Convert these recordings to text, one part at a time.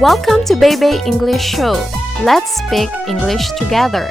Welcome to Baby English Show. Let's speak English together.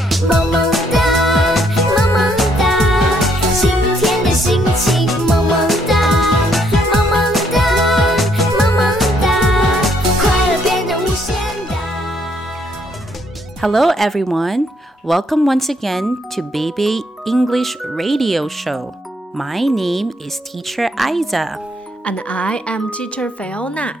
Hello, everyone. Welcome once again to Baby English Radio Show. My name is Teacher Aizza. And I am teacher Fiona.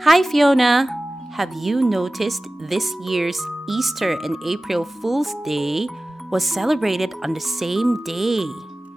Hi, Fiona. Have you noticed this year's Easter and April Fool's Day was celebrated on the same day,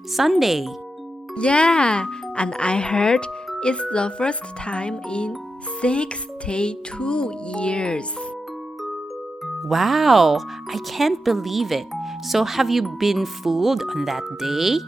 Sunday? Yeah, and I heard it's the first time in 62 years. Wow, I can't believe it. So, have you been fooled on that day?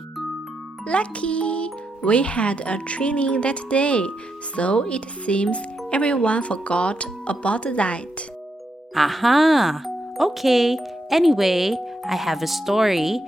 Lucky! We had a training that day, so it seems everyone forgot about that. Aha! Okay, anyway, I have a story,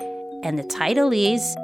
and the title is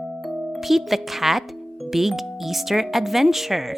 Pete the Cat Big Easter Adventure.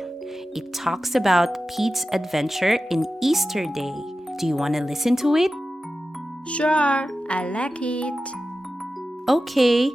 It talks about Pete's adventure in Easter Day. Do you want to listen to it? Sure, I like it. Okay.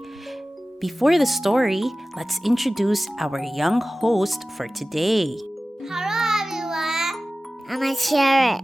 Before the story, let's introduce our young host for today. Hello everyone. I'm Cherry.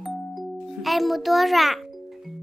I'm Dora.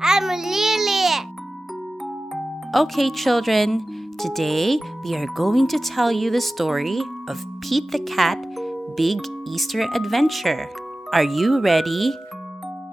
I'm Lily. Okay, children, today we are going to tell you the story of Pete the Cat Big Easter Adventure. Are you ready?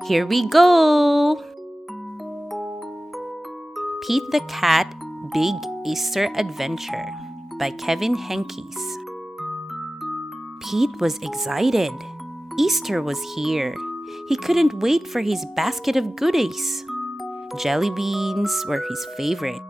Here we go! Pete the Cat Big Easter Adventure by Kevin Henkes. Pete was excited. Easter was here. He couldn't wait for his basket of goodies. Jelly beans were his favorite.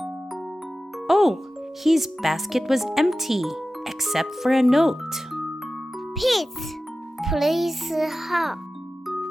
Oh, his basket was empty except for a note. Pete, please help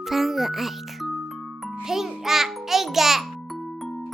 find the egg. Find the egg.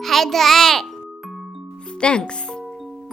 Hide the egg. Thanks.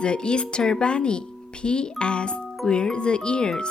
The Easter Bunny. P.S. Where the ears?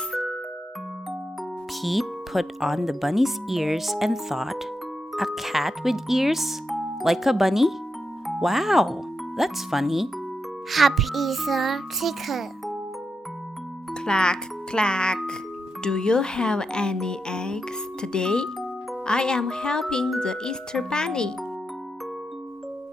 Pete put on the bunny's ears and thought, A cat with ears? Like a bunny? Wow, that's funny. Happy Easter chicken. Clack, clack. Do you have any eggs today? I am helping the Easter Bunny.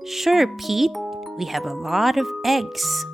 Sure, Pete, we have a lot of eggs.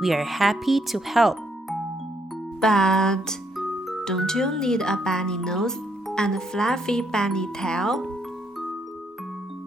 We are happy to help. But don't you need a bunny nose and a fluffy bunny tail?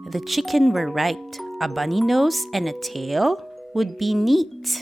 The chicken were right. A bunny nose and a tail would be neat.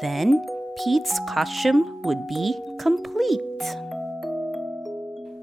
Then Pete's costume would be complete.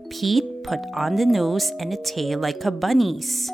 Pete put on the nose and a tail like a bunny's.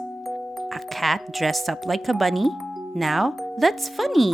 A cat dressed up like a bunny. Now that's funny.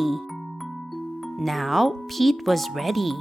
Now Pete was ready.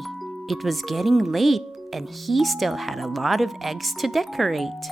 It was getting late and he still had a lot of eggs to decorate.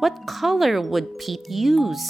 What color would Pete use?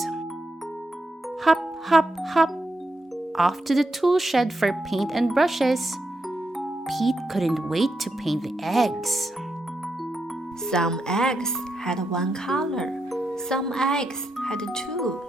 Hop, hop, hop. Off to the tool shed for paint and brushes. Pete couldn't wait to paint the eggs. Some eggs had one color, some eggs had two.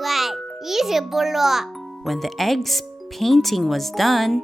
一是 white，一是 blue。 When the eggs painting was done,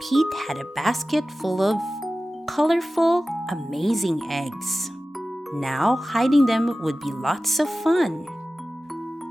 Pete had a basket full of colorful, amazing eggs. Now hiding them would be lots of fun.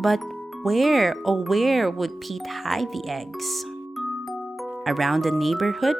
But where, oh, where would Pete hide the eggs? Around the neighborhood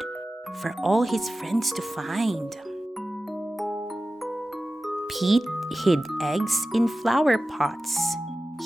for all his friends to find. Pete hid eggs in flower pots.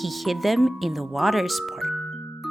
he hid them in the water sport.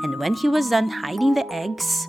And when he was done hiding the eggs,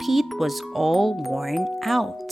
Pete was all worn out.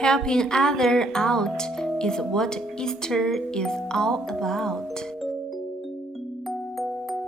Helping other out is what Easter is all about.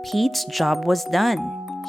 Pete's job was done.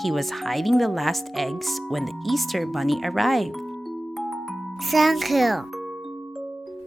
He was hiding the last eggs when the Easter bunny arrived. Thank you.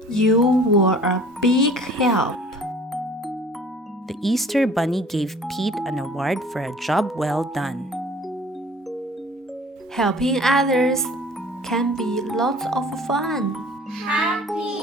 You were a big help. The Easter Bunny gave Pete an award for a job well done. Helping others can be lots of fun. Happy